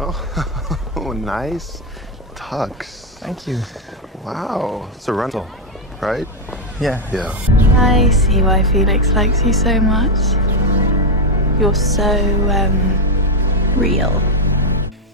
Oh, nice tux. Thank you. Wow, it's a rental, right? Yeah. Yeah. I see why Felix likes you so much. You're so, um, real.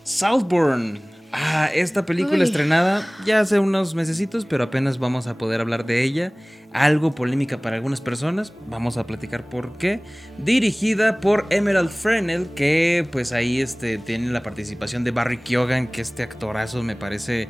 Southbourne. Ah, esta película Uy. estrenada ya hace unos mesecitos, pero apenas vamos a poder hablar de ella. Algo polémica para algunas personas, vamos a platicar por qué. Dirigida por Emerald Fennell, que pues ahí este, tiene la participación de Barry Keoghan, que este actorazo me parece...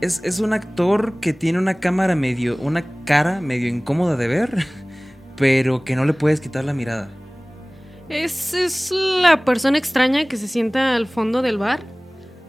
Es, es un actor que tiene una cámara medio, una cara medio incómoda de ver, pero que no le puedes quitar la mirada. Es, es la persona extraña que se sienta al fondo del bar,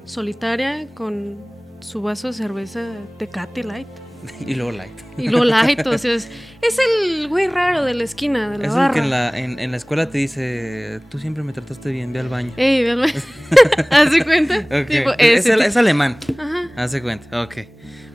solitaria, con su vaso de cerveza Tecate Light. y luego light. Y lo light, o sea, es, es el güey raro de la esquina de la Es el barra. que en la, en, en la escuela te dice, tú siempre me trataste bien, ve al baño. Ey, véanlo. ¿Haz de cuenta? Ok. Tipo, es, el- es alemán. Ajá. Hace cuenta. Ok.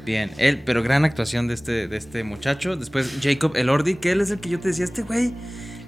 Bien. Él, pero gran actuación de este, de este muchacho. Después Jacob Elordi, que él es el que yo te decía, este güey,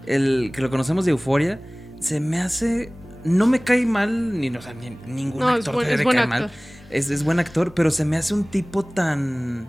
el que lo conocemos de Euforia, se me hace. No me cae mal, ni, o sea, ni- ningún No, actor buen- te debe caer mal. Es, es buen actor, pero se me hace un tipo tan.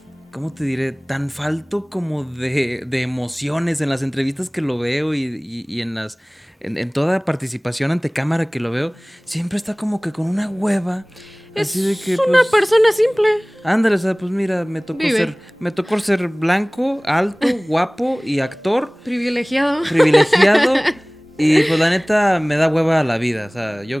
¿Cómo te diré? Tan falto como de, de emociones en las entrevistas que lo veo y, y- y en las. En, en toda participación ante cámara que lo veo, siempre está como que con una hueva. Es así de que, una pues, persona simple. Ándale, o sea, pues mira, me tocó Vive. ser, me tocó ser blanco, alto, guapo y actor, Privilegiado. privilegiado. y pues la neta me da hueva a la vida. O sea, yo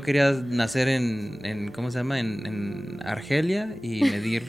quería nacer en, en ¿cómo se llama? En, en Argelia y medir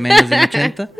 menos de un 80.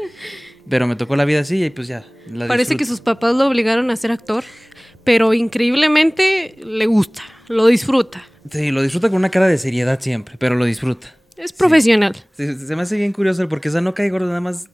Pero me tocó la vida así y pues ya. la Parece que sus papás lo obligaron a ser actor, pero increíblemente le gusta, lo disfruta. Sí, lo disfruta con una cara de seriedad siempre, pero lo disfruta. Es profesional. Sí, se me hace bien curioso porque, o sea, no cae gordo, nada más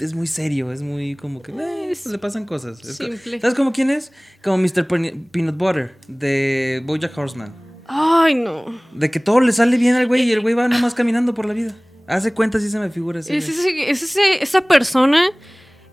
es muy serio, es muy como que eh, Es le pasan cosas. Es simple. ¿Sabes como quién es? Como Mr. Pe- Peanut Butter de Bojack Horseman. Ay, no. De que todo le sale bien al güey y el güey va nada más caminando por la vida. Hace cuenta si se me figura ese. Es, güey. ese- es ese- esa persona,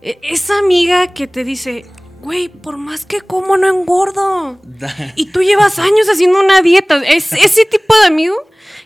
e- esa amiga que te dice, güey, por más que como no engordo. Y tú llevas años haciendo una dieta. Es ese tipo de amigo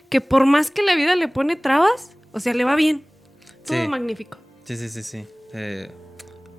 que por más que la vida le pone trabas, o sea, le va bien. Todo Sí. magnífico. Sí, sí, sí, sí. Eh,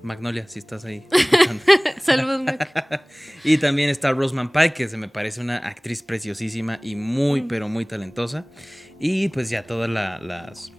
Magnolia, si estás ahí. Saludos, Mac. y también está Roseman Pike, que se me parece una actriz preciosísima y muy, pero muy talentosa. Y pues ya todas la- las...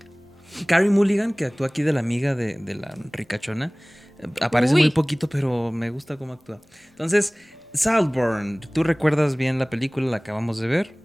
Carrie Mulligan, que actúa aquí de la amiga de, de la ricachona. eh, Aparece Uy. muy poquito, pero me gusta cómo actúa. Entonces, Saltburn, ¿tú recuerdas bien la película? La acabamos de ver.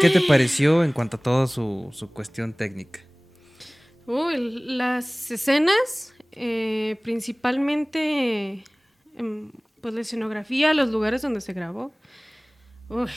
¿Qué te pareció en cuanto a toda su, su cuestión técnica? Uy, las escenas, eh, principalmente, em, pues la escenografía, los lugares donde se grabó. Uy,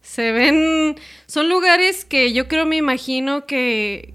se ven, son lugares que yo creo, me imagino que,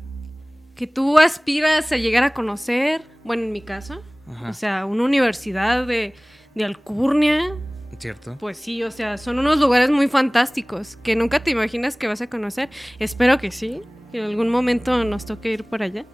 que tú aspiras a llegar a conocer, bueno, en mi caso, Ajá. o sea, una universidad de, de Alcurnia, ¿Cierto? pues sí, o sea, son unos lugares muy fantásticos que nunca te imaginas que vas a conocer. Espero que sí, que en algún momento nos toque ir por allá.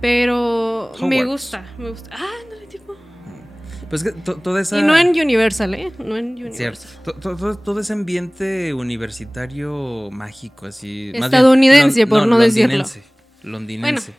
Pero me gusta, me gusta. Ah, no tipo. Pues que to- toda esa... Y no en Universal, ¿eh? No en Universal. Cierto. To- to- to- Todo, ese ambiente universitario mágico, así. bien, Estadounidense, por no decirlo. londinense, Londinense.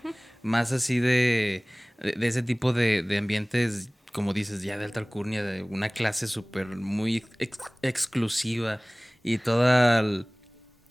Más así de, de, de ese tipo de, de ambientes, como dices, ya de alta alcurnia, de una clase súper muy ex- exclusiva y toda. el-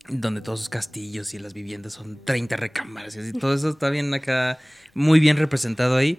donde todos sus castillos y las viviendas son 30 recámaras y. Todo eso está bien acá, muy bien representado ahí.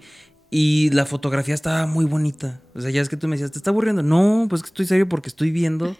Y la fotografía estaba muy bonita. O sea, ya es que tú me decías, ¿te está aburriendo? No, pues que estoy serio porque estoy viendo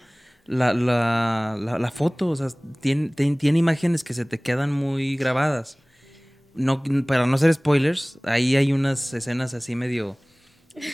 la, la, la, foto. O sea, tiene, tiene, tiene imágenes que se te quedan muy grabadas. No, para no hacer spoilers, ahí hay unas escenas así medio...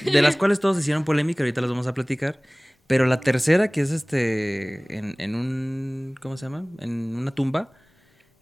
De las cuales todos hicieron polémica, ahorita las vamos a platicar. Pero la tercera, que es este. En, en un. ¿Cómo se llama? En una tumba.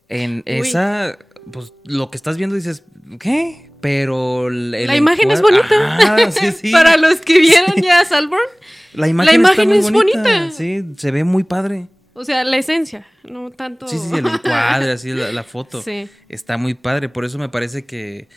En esa. Pues lo que estás viendo dices. ¿Qué? Pero. el- el La imagen es bonita. Ajá, sí, sí. Para los que vieron ya Salborn, La imagen, la imagen es bonita. Sí, se ve muy padre. o sea, la esencia, no tanto. Sí, sí, sí, el encuadre, así la, la foto. Sí. Está muy padre. Por eso me parece que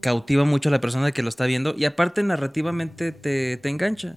cautiva mucho a la persona que lo está viendo. Y aparte, narrativamente te, te engancha.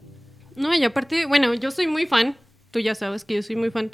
No, y aparte, bueno, yo soy muy fan tú ya sabes que yo soy muy fan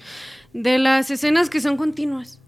de las escenas que son continuas.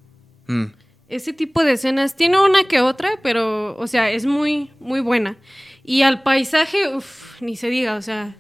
Mm. Ese tipo de escenas tiene una que otra, pero, o sea, es muy, muy buena. Y al paisaje, uff, ni se diga, o sea,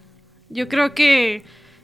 yo creo que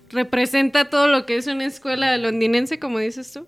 representa todo lo que es una escuela londinense, como dices tú.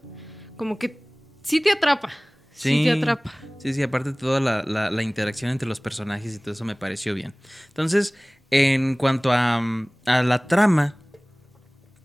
Como que sí te atrapa. Sí, te atrapa. Sí, sí, aparte toda la, la, la, interacción entre los personajes y todo eso me pareció bien. Entonces, en cuanto a, a, la trama,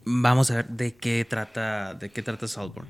vamos a ver de qué trata, de qué trata Saltburn.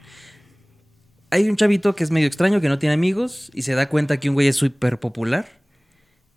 Hay un chavito que es medio extraño, que no tiene amigos, y se da cuenta que un güey es súper popular.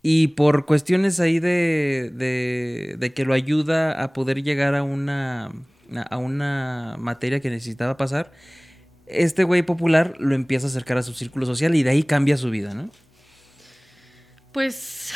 Y por cuestiones ahí de, de, de, que lo ayuda a poder llegar a una, a una materia que necesitaba pasar, este güey popular lo empieza a acercar a su círculo social y de ahí cambia su vida, ¿no? Pues...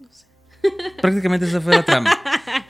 No sé. Prácticamente esa fue la trama.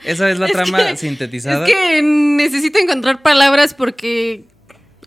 Esa es la trama sintetizada. Es que necesito encontrar palabras porque,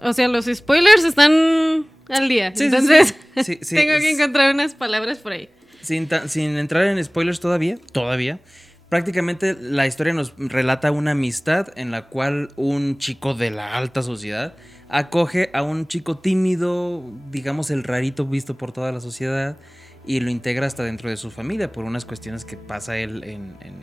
o sea, los spoilers están al día. Sí, Entonces, sí, sí. tengo que encontrar unas palabras por ahí. Sin, sin entrar en spoilers todavía, todavía, prácticamente la historia nos relata una amistad en la cual un chico de la alta sociedad acoge a un chico tímido, digamos el rarito visto por toda la sociedad, y lo integra hasta dentro de su familia por unas cuestiones que pasa él en, en,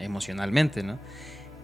emocionalmente, ¿no?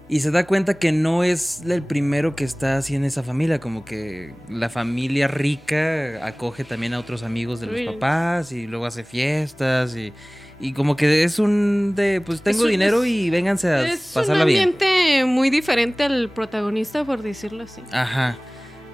Y se da cuenta que no es el primero que está así en esa familia, como que la familia rica acoge también a otros amigos de los papás y luego hace fiestas y, y como que es un de, pues tengo Es un- dinero es- y vénganse a Es un pasarla bien. ambiente muy diferente al protagonista, por decirlo así. Ajá.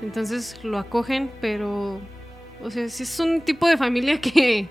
Entonces lo acogen, pero, o sea, sí es un tipo de familia que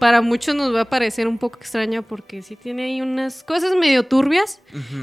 para muchos nos va a parecer un poco extraña porque sí tiene ahí unas cosas medio turbias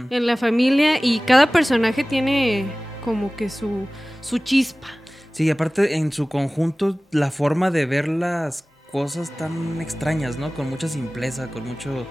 en la familia y cada personaje tiene como que su, su chispa. Sí, aparte en su conjunto la forma de ver las cosas tan extrañas, ¿no? Con mucha simpleza, con mucho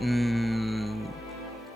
mm,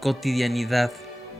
cotidianidad.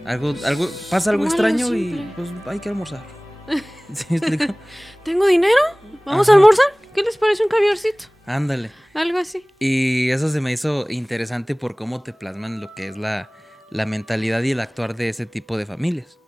Algo, algo, pasa algo extraño y pues hay que almorzar. ¿Sí explico? ¿Tengo dinero? ¿Vamos Ajá. a almorzar? ¿Qué les parece un caviarcito? Ándale. Algo así. Y eso se me hizo interesante por cómo te plasman lo que es la, la mentalidad y el actuar de ese tipo de familias.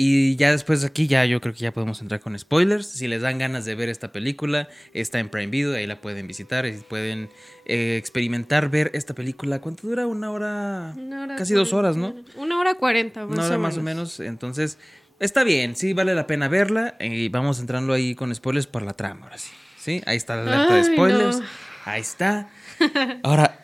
Y ya después aquí ya yo creo que ya podemos entrar con spoilers. Si les dan ganas de ver esta película, está en Prime Video, ahí la pueden visitar y pueden eh, experimentar ver esta película. ¿Cuánto dura? Una hora, Una hora casi dos horas. ¿no? Una hora cuarenta, Una hora más o menos. Entonces, está bien, sí vale la pena verla. Y vamos entrando ahí con spoilers por la trama, ahora sí. ¿Sí? Ahí está la alerta de spoilers. no. Ahí está. Ahora,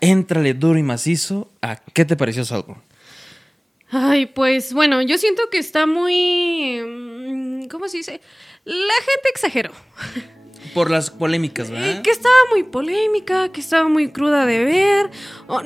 éntrale duro y macizo a qué te pareció Saltburn. Ay, pues bueno, yo siento que está muy... mm, ¿Cómo se dice? La gente exageró. Por las polémicas, Eh, ¿verdad? que estaba muy polémica, que estaba muy cruda de ver.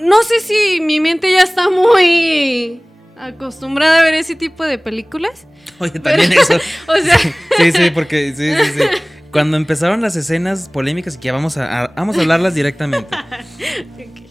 No sé si mi mente ya está muy acostumbrada a ver ese tipo de películas. Oye, también eso. O sea, Sí, sí, porque sí, sí, sí. Cuando empezaron las escenas polémicas, y que ya vamos a, a- vamos a hablarlas directamente.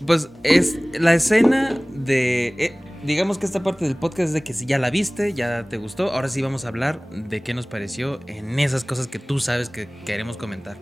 Pues es la escena de. eh, digamos que esta parte del podcast es de que si ya la viste, ya te gustó. Ahora sí vamos a hablar de qué nos pareció en esas cosas que tú sabes que queremos comentar.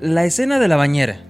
La escena de la bañera.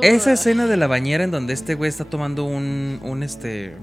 Esa escena de la bañera en donde este güey está tomando un, un este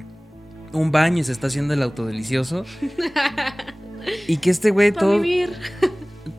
un baño y se está haciendo el autodelicioso. y que este güey todo vivir.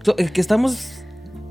to- eh, que estamos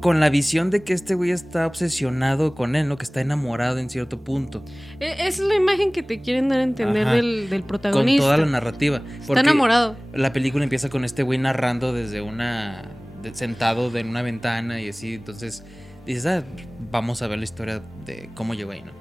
con la visión de que este güey está obsesionado con él, ¿no? Que está enamorado en cierto punto. E- Es la imagen que te quieren dar a entender del, del Con protagonista. toda la narrativa. Está enamorado. La película empieza con este güey narrando desde una. sentado en una ventana y así. Entonces dices, ah, vamos a ver la historia de cómo llegó ahí, ¿no?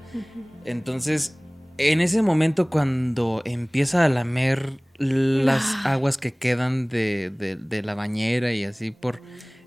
Entonces, en ese momento, cuando empieza a lamer las Ah. aguas que quedan de, de- de la bañera y así por.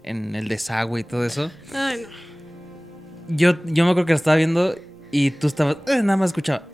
en el desagüe y todo eso. Ay, no. Yo, yo me acuerdo que la estaba viendo y tú estabas. eh, nada más escuchaba.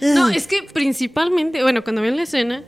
No, es que principalmente, bueno, cuando ven la escena,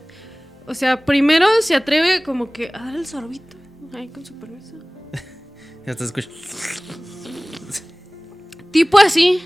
o sea, primero se atreve como que a dar el sorbito. Ay, con su permiso. Ya te escucho. Tipo así.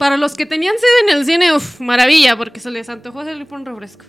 Para los que tenían sed en el cine, uff, maravilla, porque se les antojó salir por un refresco.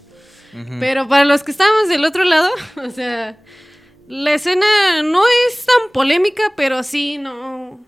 Pero para los que estábamos del otro lado, o sea, la escena no es tan polémica, pero sí, no.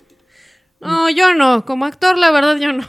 No, yo no. Como actor, la verdad, yo no.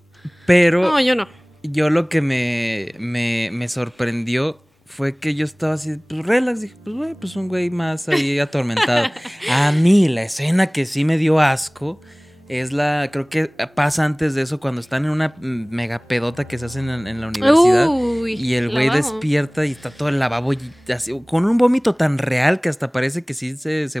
Pero. No, yo no. yo lo que me, me, me sorprendió fue que yo estaba así, pues relax, dije, pues güey, pues un güey más ahí atormentado. A mí, la escena que sí me dio asco es la, creo que pasa antes de eso, cuando están en una mega pedota que se hacen en, en la universidad. Uy, y el güey despierta y está todo el lavabo y así, con un vómito tan real que hasta parece que sí se, se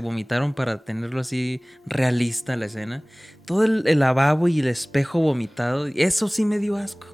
vomitaron para tenerlo así realista la escena. Todo el, el lavabo y el espejo vomitado, eso sí me dio asco.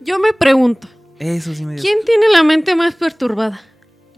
Yo me pregunto, Eso sí me dio ¿quién tiene la mente más perturbada?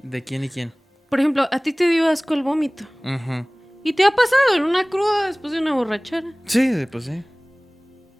¿De quién y quién? Por ejemplo, a ti te dio asco el vómito. Ujú. Y te ha pasado en una cruda después de una borrachera. Sí, pues sí.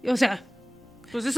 O sea, pues es,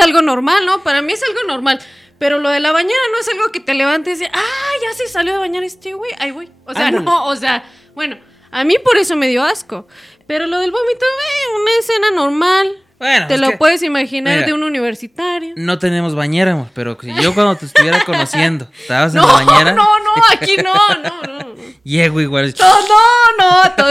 algo normal, ¿no? Para mí es algo normal. Pero lo de la bañera no es algo que te levantes y, ah, ya se salió de bañar este güey, ahí voy. O sea, Ándale. no, o sea, bueno, a mí por eso me dio asco. Pero lo del vómito, eh, una escena normal. Bueno, te lo que- puedes imaginar mira. de un universitario. No tenemos bañera, amor, pero si yo cuando te estuviera conociendo, estabas No, en la bañera, no, no, aquí no, no, no. no. llego igual. No, no, no, todo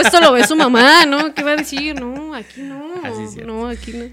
esto lo ve su mamá, ¿no? ¿Qué va a decir? No, aquí no. Así cierto. no, aquí no.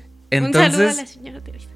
Un saludo a la señora Teresa.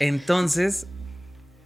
Entonces,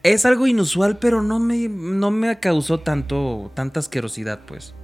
es algo inusual, pero no me, no me causó tanto, tanta asquerosidad, pues.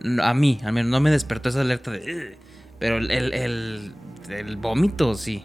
No, A mí, al menos no me despertó esa alerta de... Pero el, el, el- el vómito, sí.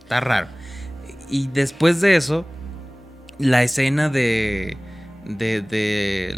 Está raro. Y después de eso, la escena de... De, de,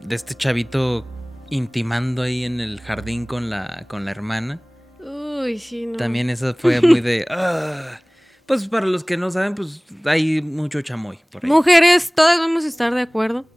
de este chavito intimando ahí en el jardín con la, con la hermana. Uy, sí, no. También eso fue muy de... "Ah". Pues para los que no saben, pues hay mucho chamoy por ahí. Mujeres, todas vamos a estar de acuerdo.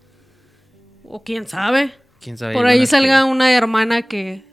O quién sabe. ¿Quién sabe? Por ahí salga una hermana que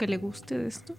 que le guste de esto.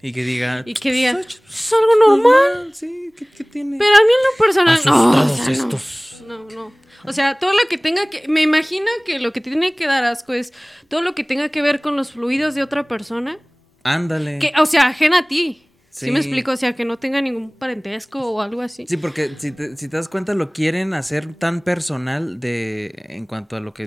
Y que diga... Y que diga, "Pues, es algo normal. Sí, ¿qué, qué tiene? Pero a mí en lo personal, o Asustados sea, estos. No, no. O sea, todo lo que tenga que. Me imagino que lo que tiene que dar asco es todo lo que tenga que ver con los fluidos de otra persona. Ándale. Que, o sea, ajena a ti. ¿Sí? Sí. me explico? O sea, que no tenga ningún parentesco o algo así. Sí, porque si te, si te das cuenta lo quieren hacer tan personal de en cuanto a lo que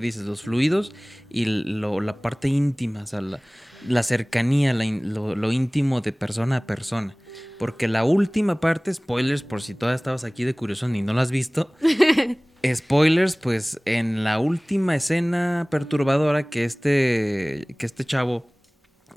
dices, los fluidos y lo- la parte íntima, o sea, la, la cercanía, la lo, lo íntimo de persona a persona. Porque la última parte, spoilers, por si todavía estabas aquí de curioso y no lo has visto. spoilers, pues en la última escena perturbadora que este, que este chavo,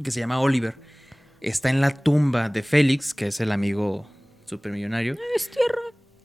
que se llama Oliver, está en la tumba de Félix, que es el amigo supermillonario. Es tierra.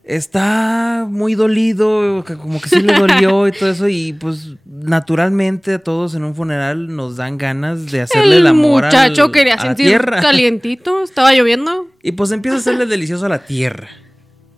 Está muy dolido, como que sí le dolió y todo eso, y pues naturalmente a todos en un funeral nos dan ganas de hacerle el, El amor al- muchacho quería a la sentir tierra. calientito. Estaba lloviendo. Y pues empieza a hacerle delicioso a la tierra.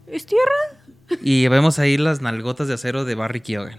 ¿Es tierra? Y vemos ahí las nalgotas de acero de Barry Keoghan.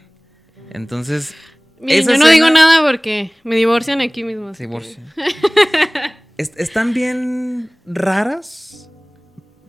Entonces, Miren, yo no escena- digo nada porque me divorcian aquí mismo. que- están bien raras.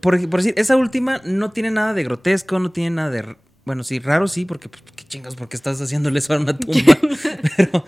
Por, decir, esa última no tiene nada de grotesco, no tiene nada de. Bueno, sí, raro sí, porque pues, qué chingas, porque estás haciéndole eso a una tumba. pero.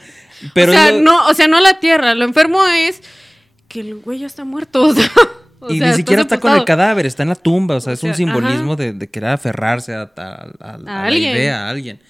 pero o sea, no, o sea, no la tierra. Lo enfermo es que el güey ya está muerto. o sea, o y sea, ni siquiera está con el cadáver, está en la tumba. O sea, O es un simbolismo de, de querer aferrarse a, a- a- a la idea, a alguien.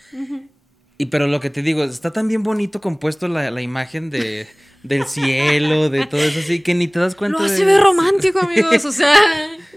Y pero lo que te digo, está tan bien bonito compuesto la, la imagen de, del cielo, de todo eso así, que ni te das cuenta Lo de- hace ver romántico, amigos. O sea,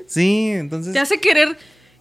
Sí, entonces. te hace querer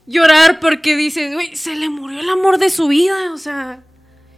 llorar porque dices, güey, se le murió el amor de su vida. O sea,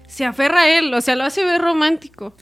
se aferra a él. O sea, lo hace ver romántico.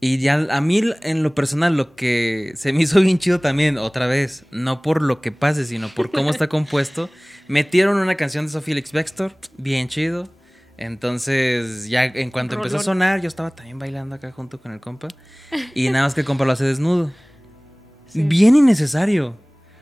Y ya a mí en lo personal lo que se me hizo bien chido también, otra vez, no por lo que pase, sino por cómo está compuesto, metieron una canción de Sophie Felix Baxter, bien chido. Entonces, ya en cuanto empezó a Rolón. sonar, yo estaba también bailando acá junto con el compa. Y nada más que el compa lo hace desnudo. Bien innecesario.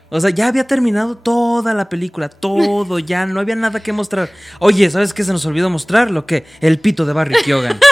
O sea, ya había terminado toda la película, todo, ya no había nada que mostrar. Oye, ¿sabes qué se nos olvidó mostrar? Lo que el pito de Barry Keoghan.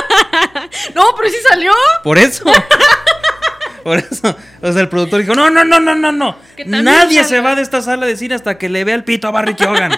No, pero sí salió. Por eso. Por eso. O sea, el productor dijo, no, no, no, no, no, no. Nadie salga". se va de esta sala de cine hasta que le vea el pito a Barry Keoghan.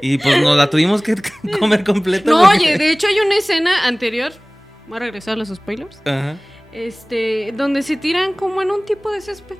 Y pues nos la tuvimos que comer completa. No, porque- oye, de hecho hay una escena anterior. Voy a regresar a los spoilers. Ajá. Este, donde se tiran como en un tipo de césped.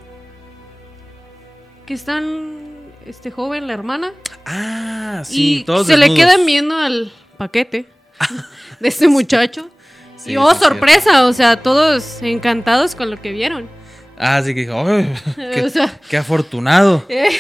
Que están este joven, la hermana. Ah, sí, y todos se le quedan viendo al paquete de este muchacho. Sí, y oh, sorpresa, o sea, todos encantados con lo que vieron. Ah, sí que dijo, "Ay, qué, O sea- qué afortunado. Eh,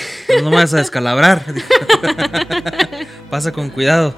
No me vas a descalabrar. Pasa con cuidado.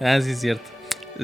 ah, sí es cierto.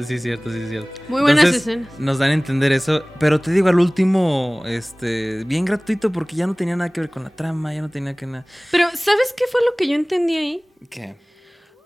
Sí es cierto, sí es cierto. Muy buenas escenas. Nos dan a entender eso. Pero te digo, al último, este, bien gratuito porque ya no tenía nada que ver con la trama, ya no tenía que nada. Pero, ¿sabes qué fue lo que yo entendí ahí? ¿Qué?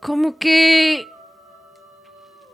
Como que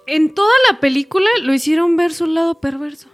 en toda la película lo hicieron ver su lado perverso.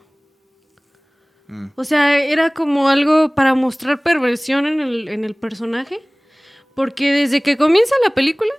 Mm. O sea, era como algo para mostrar perversión en el, en el personaje. Porque desde que comienza la película,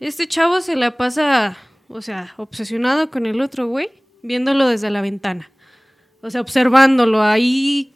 este chavo se la pasa, o sea, obsesionado con el otro güey, viéndolo desde la ventana. O sea, observándolo ahí,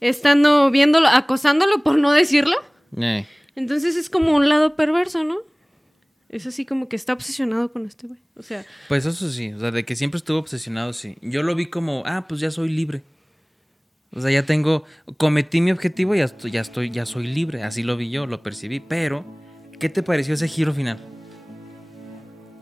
estando viéndolo, acosándolo por no decirlo. Eh. Entonces es como un lado perverso, ¿no? Es así como que está obsesionado con este güey. O sea, Pues eso sí, o sea, de que siempre estuvo obsesionado, sí. Yo lo vi como, ah, pues ya soy libre. O sea, ya tengo, cometí mi objetivo y ya estoy, ya estoy, ya soy libre. Así lo vi yo, lo percibí. Pero, ¿qué te pareció ese giro final?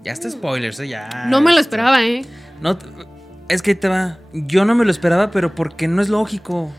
Ya está spoilers, ¿eh? Ya. no me lo esperaba, ¿eh? No, es que te va. Yo no me lo esperaba, pero porque no es lógico.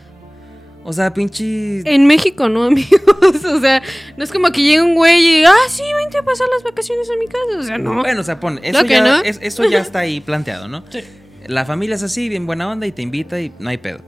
O sea, pinche. En México, ¿no, amigos? O sea, no es como que llegue un güey y, ah, sí, vente a pasar las vacaciones a mi casa. O sea, no. Bueno, o sea, pon, eso, ya, no. es- eso ya está ahí planteado, ¿no? La familia es así, bien buena onda y te invita y no hay pedo.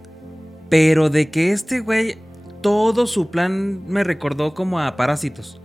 Pero de que este güey, todo su plan me recordó como a Parásitos.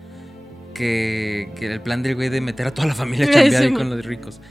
Que, que el plan del güey de meter a toda la familia a Ese, chambear ahí con los ricos.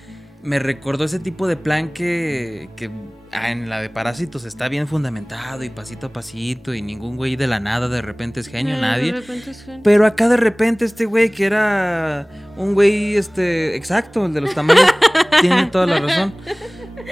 Me recordó ese tipo de plan que, que ah, en la de Parásitos está bien fundamentado y pasito a pasito y ningún güey de la nada de repente es genio, Eh, nadie. de repente es genio. Pero acá de repente este güey que era un güey, este, exacto, el de los tamales, tiene toda la razón.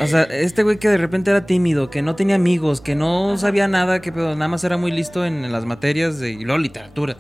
O sea, este güey que de repente era tímido, que no tenía amigos, que no sabía nada, que pero nada más era muy listo en, en las materias de, y luego literatura.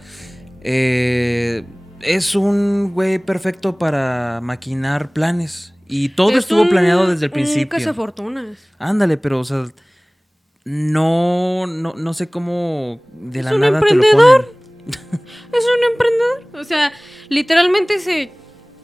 Eh, es un güey perfecto para maquinar planes. Y todo Es estuvo un- planeado desde el Un principio. cazafortunas. Ándale, pero, o sea, no, no, no sé cómo de Es la un nada te lo emprendedor. ponen. Es un emprendedor. O sea, literalmente se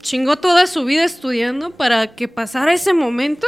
chingó toda su vida estudiando para que pasara ese momento,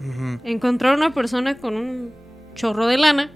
Ujú. encontrar una persona con un chorro de lana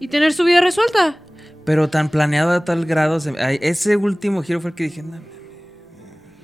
y tener su vida resuelta. Pero tan planeado a tal grado. se- ay, ese último giro fue el que dije. "No,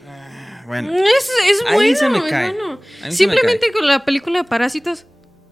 ah, bueno. Es, es Ahí bueno, se me es cae. bueno. A mí se me Simplemente con la película de Parásitos,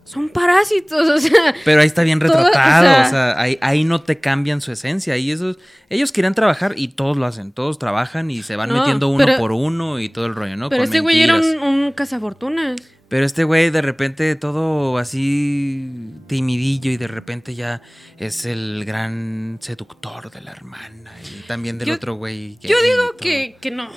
son parásitos, o sea, Pero ahí está bien retratado. o sea- o sea, ahí, ahí no te cambian su esencia. Ahí esos, ellos querían trabajar y todos lo hacen. Todos trabajan y se van No, metiendo uno pero- por uno y todo el rollo, ¿no? pero Con este güey era un cazafortunas. Pero este güey de repente todo así timidillo y de repente ya es el gran seductor de la hermana y también del Yo- otro güey. Yo digo que, que no.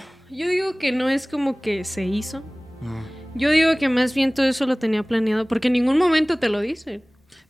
Yo digo que no es como que se hizo. Mm. Yo digo que más bien todo eso lo tenía planeado, porque en ningún momento te lo dicen.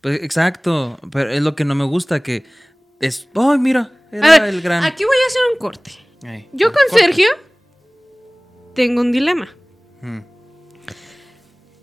Pues exacto, pero es lo que no me gusta que es, ay, mira, era ver, el gran. aquí voy a hacer un corte. Ay, Yo con. Sergio tengo un dilema. Mm.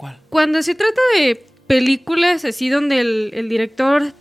¿Cuál? Cuando se trata de películas así donde el, el director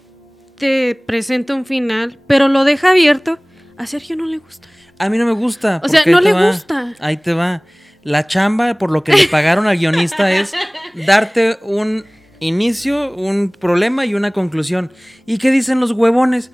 te presenta un final, pero lo deja abierto, a Sergio no le gusta. A mí no me gusta. O sea, no le va, gusta. Ahí te va. La chamba por lo que le pagaron al guionista es darte un inicio, un problema y una conclusión. ¿Y qué dicen los huevones?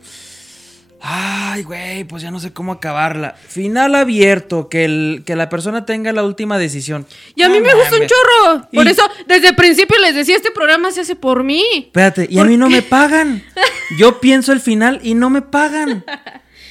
Ay, güey, pues ya no sé cómo acabarla. Final abierto, que, el, que la persona tenga la última decisión. Y a mí No me gusta un chorro. Por Y- eso, desde el principio les decía, este programa se hace por mí. Espérate, y a mí no me pagan. Yo pienso el final y no me pagan.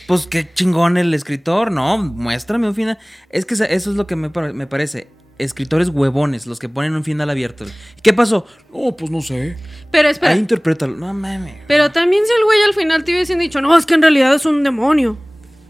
Pues qué chingón el escritor, no, muéstrame un final. Es que eso es lo que me, me parece. Escritores huevones, los que ponen un final abierto. ¿Qué pasó? No, pues no sé. Pero espera, Ahí interprétalo. No mames. pero también si el güey al final te hubiesen dicho, no, es que en realidad es un demonio.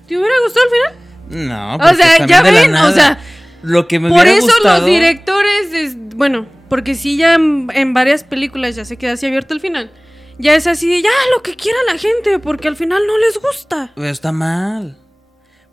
¿Te hubiera gustado al final? No, O porque sea, también ya ven, o sea, Lo que me Por hubiera eso gustado- los directores, es- bueno, porque sí ya en, en varias películas ya se queda así abierto el final. Ya es así de, ya, lo que quiera la gente, porque al final no les gusta. Pero está mal.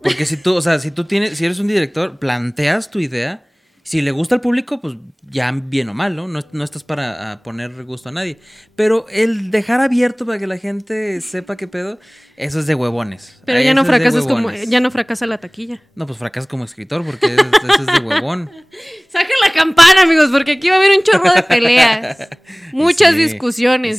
Porque si tú, o sea, si tú tienes, si eres un director, planteas tu idea Si le gusta al público, pues ya bien o mal, ¿no? No, no estás para poner gusto a nadie. Pero el dejar abierto para que la gente sepa qué pedo, eso es de huevones. Pero Ahí ya no fracasas como, ya no fracasa la taquilla. No, pues fracasas como escritor porque es- eso es de huevón. Saquen la campana, amigos, porque aquí va a haber un chorro de peleas. Muchas Sí, discusiones,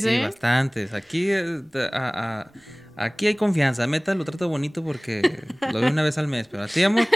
sí, ¿eh? bastantes. Aquí, eh, a- a- aquí hay confianza. Meta lo trato bonito porque lo veo una vez al mes. Pero a ti, amor,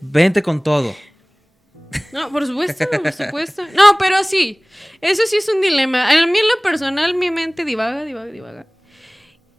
vente con todo. No, por supuesto, por supuesto. No, pero sí, eso sí es un dilema. A mí en lo personal mi mente divaga, divaga, divaga.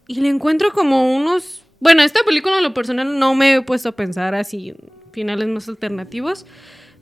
Y le encuentro como unos... Bueno, esta película en lo personal no me he puesto a pensar así finales más alternativos.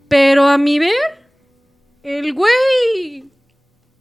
Pero a mi ver, el güey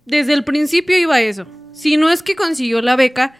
desde el principio iba a eso. Si no es que consiguió la beca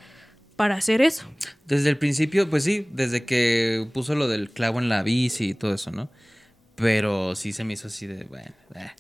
para hacer eso. Desde el principio, pues sí, desde que puso lo del clavo en la bici y todo eso, ¿no? Pero sí se me hizo así de, bueno. eh.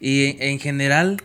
Y en general,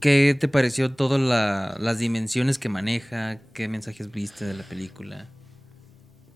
¿qué te pareció todas la- las dimensiones que maneja? ¿Qué mensajes viste de la película?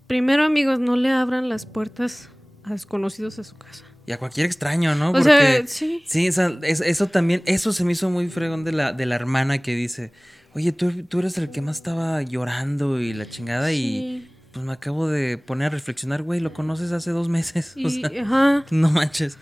Primero, amigos, no le abran las puertas a desconocidos a su casa. Y a cualquier extraño, ¿no? O sea, sí. o sea, es- eso también, eso se me hizo muy fregón de la, de la hermana que dice, oye, tú, tú eres el que más estaba llorando y la chingada y Sí. Pues me acabo de poner a reflexionar, güey, lo conoces hace dos meses. O Y, sea, ajá. no manches.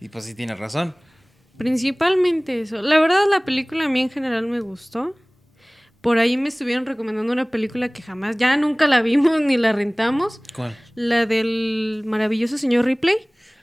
Y pues sí tienes razón. Principalmente eso. La verdad, la película a mí en general me gustó. Por ahí me estuvieron recomendando una película que jamás, ya nunca la vimos ni la rentamos. ¿Cuál? La del maravilloso señor Ripley.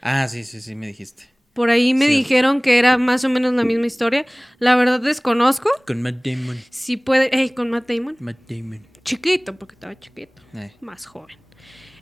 Ah, sí, sí, sí, me dijiste. Por ahí me Cierto. dijeron que era más o menos la misma historia. La verdad desconozco. Con Matt Damon. Si puede... eh, con Matt Damon. Matt Damon. Chiquito, porque estaba chiquito. Eh. Más joven.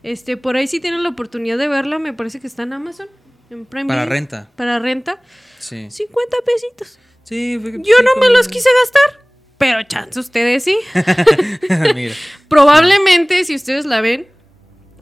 Este, por ahí si tienen la oportunidad de verla, me parece que está en Amazon. En Prime Para renta. Para renta. Sí. 50 pesitos. Sí, fue- Yo sí, no me los quise gastar, pero chance ustedes sí. Mira. Probablemente si ustedes la ven,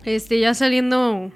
este ya saliendo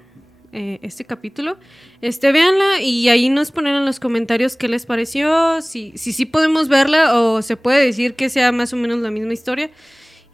eh, este capítulo, este véanla y ahí nos ponen en los comentarios qué les pareció, si si sí podemos verla o se puede decir que sea más o menos la misma historia.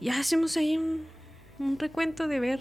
Ya hacemos ahí un, un recuento de ver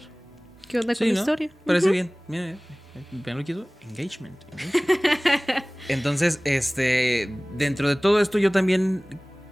qué onda Sí, con la historia. Parece bien. Mira, vean lo que hizo. Engagement. engagement. Entonces, este, dentro de todo esto yo también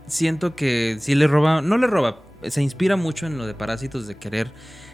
siento que sí le roba, no le roba, se inspira mucho en lo de parásitos de querer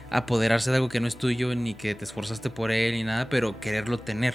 apoderarse de algo que no es tuyo ni que te esforzaste por él ni nada, pero quererlo tener.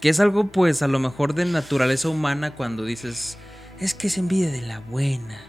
Que es algo pues a lo mejor de naturaleza humana cuando dices, es que es envidia de la buena.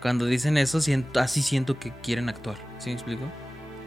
Cuando dicen eso, siento, así siento que quieren actuar. ¿Sí me explico?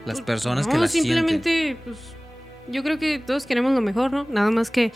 Las personas que No, las sienten. simplemente, pues, yo creo que todos queremos lo mejor, ¿no? Nada más que,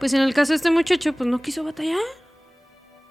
pues en el caso de este muchacho, pues no quiso batallar.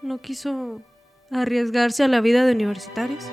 No quiso arriesgarse a la vida de universitarios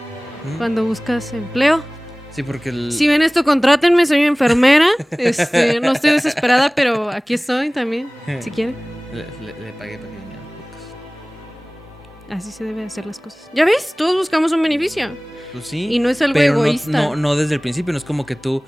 ¿Mm? cuando buscas empleo. Sí, porque el... Si ven esto, contrátenme, soy enfermera. Este, no estoy desesperada, pero aquí estoy también, si quieren. Le, le- le pagué para Así se deben hacer las cosas. ¿Ya ves? Todos buscamos un beneficio. Pues sí. Y no es algo pero no- egoísta. No, no, desde el principio, no es como que tú,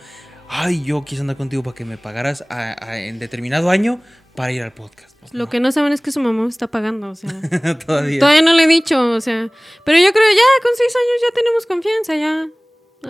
ay, yo quise andar contigo para que me pagaras a- a- en determinado año para ir al podcast. Pues Lo no. que no saben es que su mamá me está pagando, o sea... Todavía. Todavía no le he dicho, o sea. Pero yo creo ya con seis años ya tenemos confianza, ya.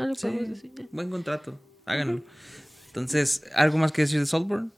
Lo Sí, podemos decir. ya. buen contrato. Háganlo. Entonces, ¿algo más que decir de Saltburn?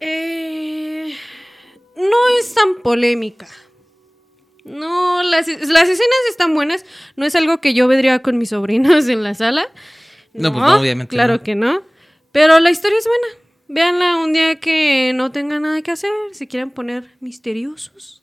Eh, no es tan polémica. No, las, las escenas están buenas. No es algo que yo vendría con mis sobrinos en la sala. No, pues no, obviamente Claro no. que no. Pero la historia es buena. Véanla un día que no tengan nada que hacer, si quieren poner misteriosos.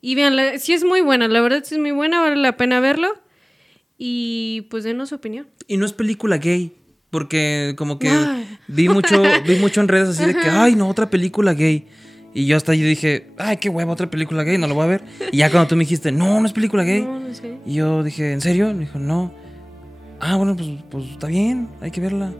Y véanla, sí es muy buena, la verdad sí es muy buena, vale la pena verlo. Y pues denos su opinión. Y no es película gay. Porque como que vi mucho, vi mucho en redes así de que, ay, no, otra película gay. Y yo hasta yo dije, ay, qué hueva, otra película gay, no lo voy a ver. Y ya cuando tú me dijiste, no, no es película gay. No, no sé. Y yo dije, ¿en serio? Me dijo, no. Ah, bueno, pues, pues está bien, hay que verla.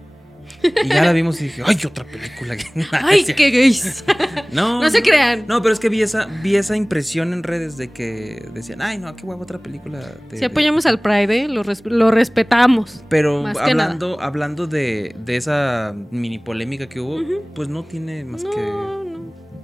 Y ya la vimos y dije, ay, otra película gay. Ay, qué gays. No, No se crean. No, pero es que vi esa, vi esa impresión en redes de que decían, ay, no, qué hueva, otra película. de- Si de- apoyamos al Pride, ¿eh? lo, res- lo respetamos. Pero hablando, hablando de, de esa mini polémica que hubo, pues no tiene más No, que.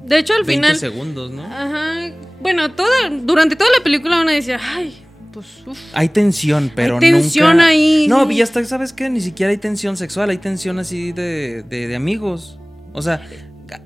De hecho, al 20 final. segundos, ¿no? Ajá. Bueno, toda, durante toda la película uno decía, ay, pues, uf. Hay tensión, pero tensión nunca- ahí, No, y hasta, ¿sabes qué? Ni siquiera hay tensión sexual, hay tensión así de, de, de amigos. O sea,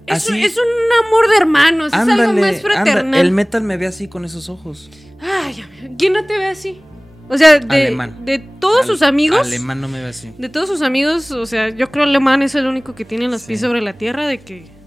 Es, un- así. es un amor de hermanos, es algo Ándale, más fraternal. el metal me ve así con esos ojos. Ay, ¿quién no te ve así? O sea, de, Alemán. de todos Al- sus amigos. Alemán no me ve así. De todos sus amigos, o sea, yo creo alemán es el único que tiene los Sí. pies sobre la tierra de que.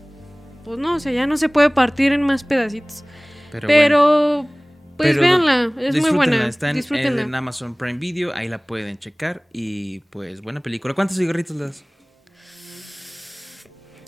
Pues no, o sea, ya no se puede partir en más pedacitos. Pero, Pero, bueno. pues Pero véanla, es muy disfrútenla, buena. Está en, Disfrútenla. en Amazon Prime Video, ahí la pueden checar. Y pues, buena película. ¿Cuántos cigarritos le das?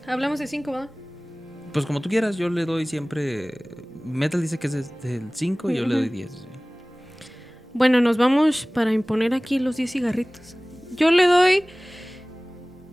Hablamos de cinco, ¿verdad? Pues como tú quieras, yo le doy siempre. Metal dice que es del 5 y yo le doy 10. Bueno, nos vamos para imponer aquí los 10 cigarritos. Yo le doy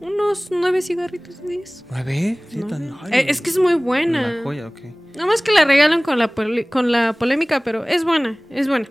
unos 9 cigarritos 10. ¿Nueve? Sí, tan- ay, Eh, es que es muy buena. La joya, ok. Nada más que la regalan con la, con la polémica, pero es buena, es buena.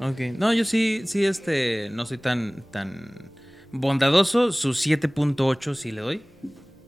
Ok. No, yo sí, sí, este. No soy tan, tan bondadoso. Su 7.8 sí le doy.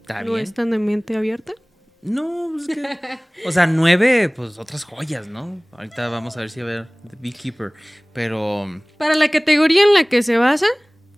Está ¿No bien. están de mente abierta? No, pues es que. o sea, nueve, pues otras joyas, ¿no? Ahorita vamos a ver si a ver The Beekeeper. Pero Para la categoría en la que se basa,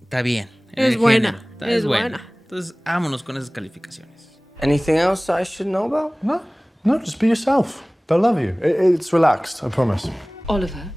está bien. En Es el buena, género, está- es buena. Entonces, vámonos con esas calificaciones. Anything else I should know about? No, no, just be yourself. They'll love you. I- it's relaxed, I promise. Oliver,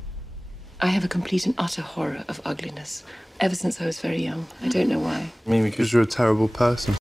I have a complete and utter horror of ugliness. Ever since I was very young. I don't know why. I mean, because you're a terrible person.